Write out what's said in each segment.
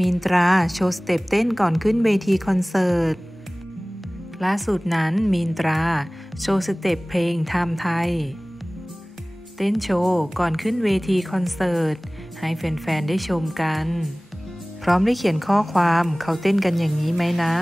มินตราโชว์สเต็ปเต้นก่อนขึ้นเวทีคอนเสิร์ต ล่าสุดนั้นมินตรา โชว์สเต็ปเพลงไทม์ไทย เต้นโชว์ก่อนขึ้นเวทีคอนเสิร์ต ให้แฟน ๆ ได้ชมกัน พร้อมได้เขียนข้อความเขาเต้นกันอย่างนี้ไหมนะ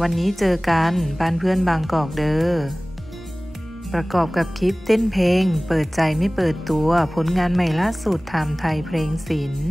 วันนี้เจอกันบ้านเพื่อนบางกอกเด้อประกอบกับคลิปเต้นเพลง เปิดใจไม่เปิดตัวผลงานใหม่ล่าสุดไทม์ไทยเพลงศิลป์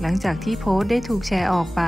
หลังจากที่โพสต์ได้ถูกแชร์ออกไป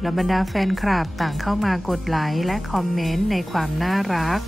แล้วบรรดาแฟนคลับต่างเข้ามากดไลค์และคอมเมนต์ในความน่ารัก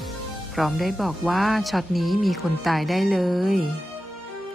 พร้อมได้บอกว่าช็อตนี้มีคนตายได้เลย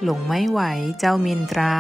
หลงไม่ไหวเจ้ามินตรา